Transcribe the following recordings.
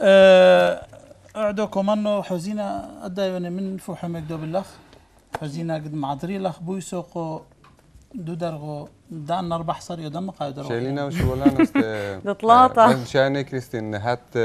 أه اعدوكم انه حزينة ادايون من فوحة مكدو باللخ. حزينة قد معذري لخ بويسوقو دو درغو دان نربح صار يدم وشو ولا نست بطلاطة. شاني كريستين هات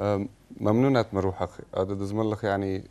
آم، ممنونة مروحك. هذا دزملخ يعني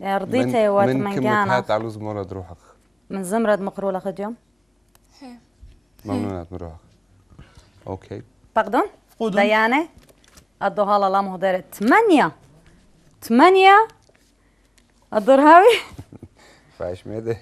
يا رضيتي من كم هات على زمرة روحك من زمرد مقرولة خديوم ممنونة مروحك. أوكي. باردون. ديانة؟ الدوها لا مهدرة ثمانية ثمانية الدور هاوي فايش ميدي.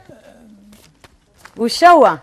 وشوا.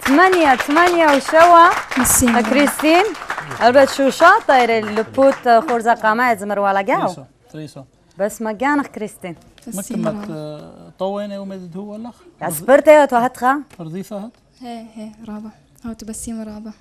ثمانية ثمانية وشوا. كريستين. البت شو شاطر البوت خورزة قامات زمر ولا جاو تريسو تريسو. بس مجانخ كريستين. مكتمت طوينة ومدد هو اللخ عسبرتي وتوهتخا رضيفة هات. هي هي رابع. هاو تبسيمة رابع.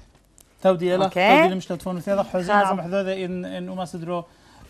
تودي أوكي. تودي مش تلفون ثلاثة حزين. عم حذاذا ان إن وما سدرو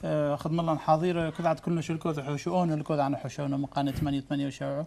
آه، خدم الله حاضر كذا عاد كلنا شو الكوذ حشوون الكوذ عن حشونا مقانة 8 8 وشوعو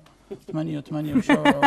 8 8 وشوعو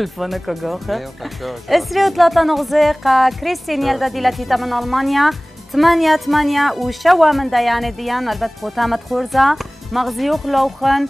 الفونك وجوخة أيوه شو اسري وثلاثة نغزيق كريستين يلدا ديلاتيتا من ألمانيا. ثمانية ثمانية وشوا من ديانة ديان البت بوتامة خورزة مغزيوخ لوخن.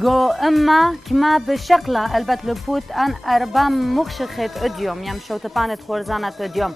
جو أما كما بشكلة البت لبوت أن أربام مخشخت أديوم يمشو تبانت خورزانة أديوم.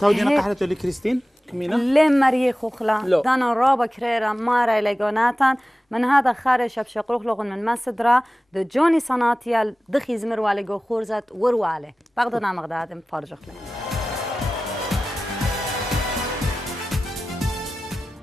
تودي هيك. نقحرة لي كريستين؟ كمينة؟ لم مريخ وخلا لو. دانا رابا كريرا مارا ليجوناتان من هذا خارج بشقروخ لغن من مسدرا. دو جوني صناتيا دخي زمر والي جو خورزت وروالي. بغدنا مغداد فرجخ لي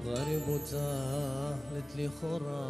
غريب وتاهلت لي خرا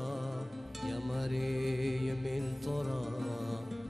يا مريم من ترى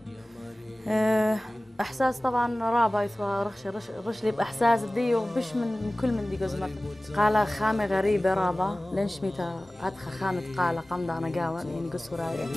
يا مريم إحساس طبعا رابع يسوى رخش رش, رش لي بإحساس دي وبش من كل من دي جزمر قال خامة غريبة رابع ليش ميتا ادخى خامة قال قمد أنا قاوة يعني قصة راية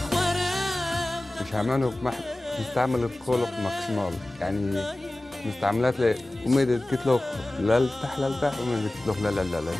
خورم مش عمانو مح نستعمل الخلق ماكسيمال. يعني مستعملات لي ومدد كتلوخ لا لتح لا لتح ومدد كتلوخ لا لا لا لا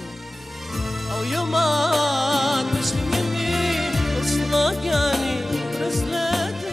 أو يومات مش مني اصلك يعني رسلتي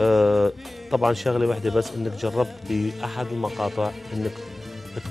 آه، طبعا شغلة واحدة بس إنك جربت بأحد المقاطع إنك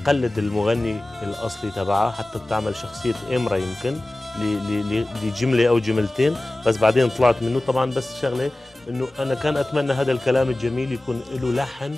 تقلد المغني الأصلي تبعها حتى تعمل شخصية امرا يمكن ل- ل- لجملة أو جملتين بس بعدين طلعت منه. طبعا بس شغلة إنه أنا كان أتمنى هذا الكلام الجميل يكون له لحن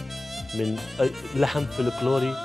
من أي- لحن فلكلوري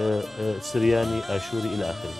آه، آه، سرياني آشوري إلى آخره.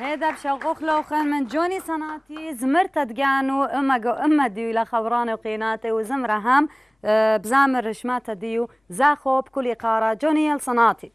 هذا بشوقوخ لوخن من جوني صناتي زمرت دقانو أما جو أما ديو إلى خبراني وقيناتي وزمرة هم آه، بزامر رشمات ديو زاخو بكل قارة جوني الصناتي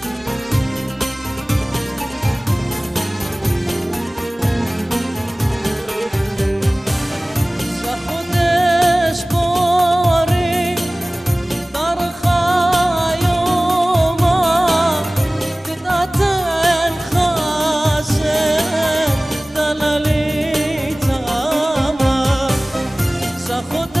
Δε φάτε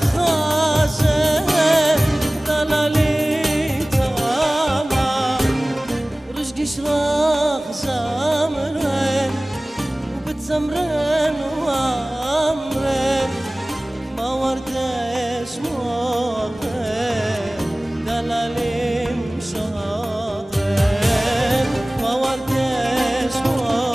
το χάσμα, τα λέει τίποτα. Ροσπίση, ρόχα, ζαμύρι, βατζαμύρι, ρουσπίση, ρουσπίση, ρουσπίση,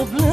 of.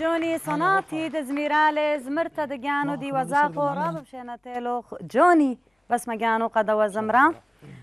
جوني صناتي دزميرالي زمرتا دجانو دي وزاقو راب بشينا تيلو. جوني بس مجانو قد وزمرا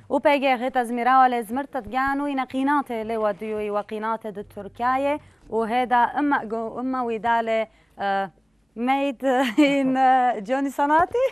وبيجي غيتا زميراوالي زمرتا دجانو ينقيناتي لي وديوي وقيناتي دو تركيا وهذا اما جو اما ويدالي آه ميد ان آه، جوني صناتي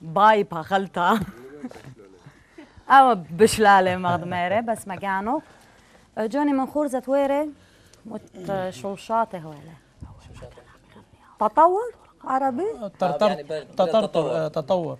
باي بخلتا أو بشلالة مغدميرة بس مجانو جوني من خورزة ويرة مت شوشاته هولا تطور؟ عربي؟ تطر تطرطر تطور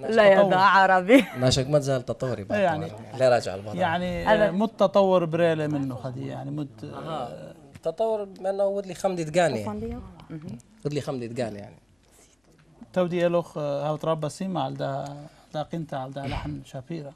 لا يا ذا عربي. ناشك ما تزال تطوري بعد يعني-. لا راجع الوضع. يعني آه، مت تطور بريلة منه خدي يعني مت تطور بما انه ود لي خمدي دقاني. يعني. ود لي خمدي دقاني يعني. تودي إلوخ هاو تربى سيما على دا دا قنتا على دا لحن شابيرا